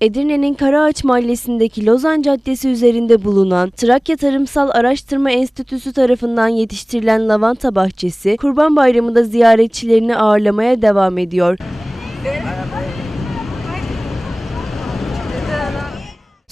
Edirne'nin Karaağaç Mahallesi'ndeki Lozan Caddesi üzerinde bulunan Trakya Tarımsal Araştırma Enstitüsü tarafından yetiştirilen lavanta bahçesi Kurban Bayramı'nda ziyaretçilerini ağırlamaya devam ediyor.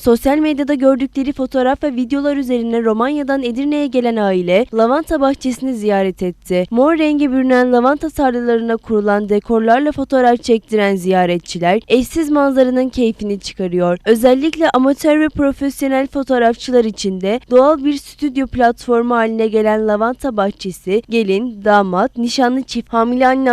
Sosyal medyada gördükleri fotoğraf ve videolar üzerine Romanya'dan Edirne'ye gelen aile lavanta bahçesini ziyaret etti. Mor rengi bürünen lavanta tarlalarına kurulan dekorlarla fotoğraf çektiren ziyaretçiler eşsiz manzaranın keyfini çıkarıyor. Özellikle amatör ve profesyonel fotoğrafçılar için de doğal bir stüdyo platformu haline gelen lavanta bahçesi gelin, damat, nişanlı çift, hamile anne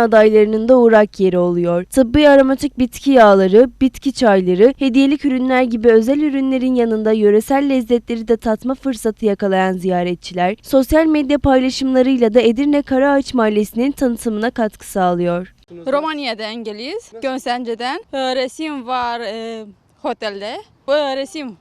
adaylarının da uğrak yeri oluyor. Tıbbi aromatik bitki yağları, bitki çayları, hediyelik ürünler gibi özel ürünlerin yanında yöresel lezzetleri de tatma fırsatı yakalayan ziyaretçiler, sosyal medya paylaşımlarıyla da Edirne Karaağaç Mahallesi'nin tanıtımına katkı sağlıyor. Romanya'dan geliyiz. Gönsence'den. Ee, Resim var e, otelde. Bu resim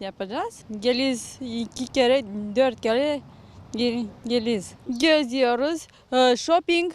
yapacağız. Geliz iki kere, dört kere gel- geliz. Geziyoruz. Ee, Shopping,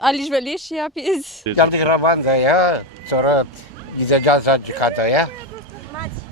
alışveriş yapıyoruz. Geldik Ravanda'ya, sonra gideceğiz Hacı Kada'ya.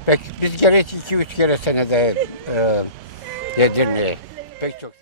Pek biz gene iki üç kere senede e, Edirne'ye. Pek çok